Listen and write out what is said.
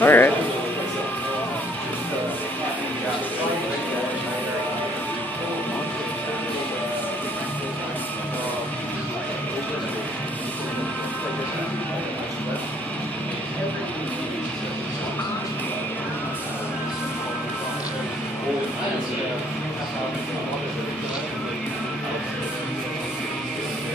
Alright.